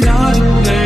not.